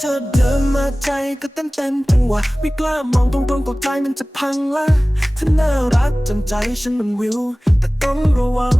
ธอเดินมาใจก็เต้นเต้นจังหวะไม่กล้ามองตรงๆตกใจมันจะพังละเธอน่ารักจนใจฉันมันวิว แต่ต้องระวัง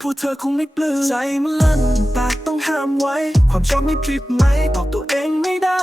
ผู้เธอคงไม่ปลื้มใจมันลั่นแต่ต้องห้ามไว้ ความชอบไม่ผิดไหมตอบตัวเองไม่ได้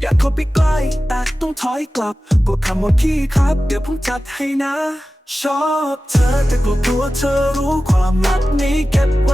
อยากเข้าไปใกล้แต่ต้องถอยกลับกลัวคำว่าพี่ครับ เดี๋ยวผมจัดให้นะ ชอบเธอแต่กลัวกลัวเธอรู้ความลับนี้เก็บไว้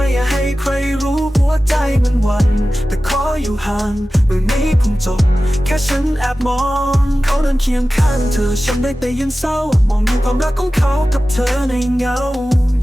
ใจมันวัน แต่ขออยู่ห่างเรื่องนี้คงจบ แค่ฉันแอบมอง เขาเดินเคียงข้างเธอฉันได้แต่ยังเศร้า มองดูความรักของเขากับเธอในเงา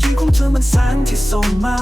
ยิ้มของเธอมันแสงที่ส่งมา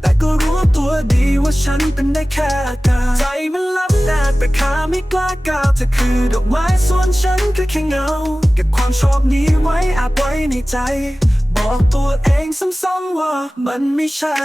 แต่ก็รู้ตัวดีว่าฉันเป็นได้แค่อากาศใจมันลับแน่แต่ขาไม่กล้าก้าวเธอคือดอกไม้ส่วนฉันคือแค่เงาเก็บความชอบนี้ไว้อาบไว้ในใจ บอกตัวเองซ้ำๆว่ามันไม่ใช่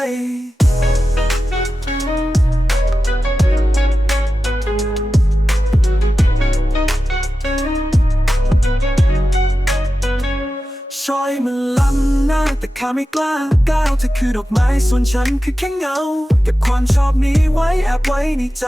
แต่ข้าไม่กล้าก้าวเธอคือดอกไม้ส่วนฉันคือแค่เงาเก็บความชอบนี้ไว้แอบไว้ในใจ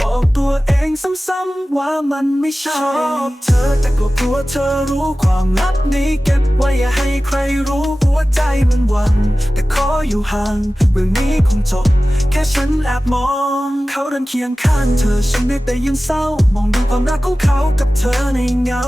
บอกตัวเองซ้ำๆว่ามันไม่ใช่ชอบเธอแต่กลัวกลัวเธอรู้ความลับนี้เก็บไว้อย่าให้ใครรู้หัวใจมันหวันแต่ขออยู่ห่างเรื่องนี้คงจบ แค่ฉันแอบมอง เขาเดินเคียงข้างเธอฉันได้แต่ยังเศร้ามองดูความรักของเขากับเธอในเงา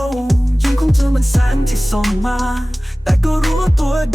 ยิ้มของเธอมันแสงที่ส่องมา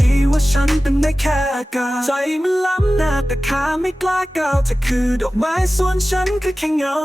ดีว่าฉันเป็นได้แค่อากาศใจมันล้ำหน้าแต่ขาไม่กล้าก้าวเธอคือดอกไม้ส่วนฉันคือแค่เงา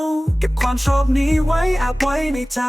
เก็บความชอบนี้ไว้อาบไว้ในใจ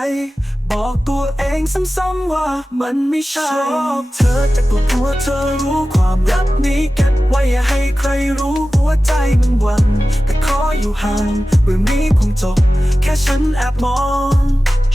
บอกตัวเองซ้ำๆว่ามันไม่ใช่ชอบเธอแต่กลัวกลัวเธอรู้ความลับนี้เก็บไว้อย่าให้ใครรู้หัวใจมันวันแต่ขออยู่ห่างเรื่องนี้คงจบ แค่ฉันแอบมอง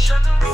ฉันรู้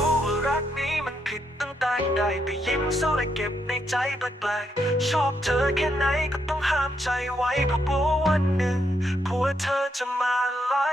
ได้ไปยิ้มเศร้าได้เก็บในใจแปลกๆชอบเธอแค่ไหนก็ต้องห้ามใจไว้เพราะกลัววันหนึ่งผัวเธอจะมาไล่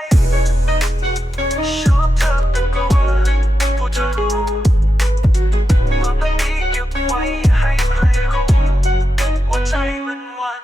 ชอบเธอแต่กลัวผู้เธอรู้ว่ามันนี้เก็บไว้ให้ใครรู้หัวใจมันวัน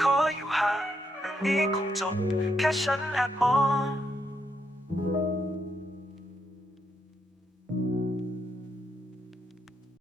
ขออยู่ห่างเรื่องนี้คงจบแค่ฉันแอบมอง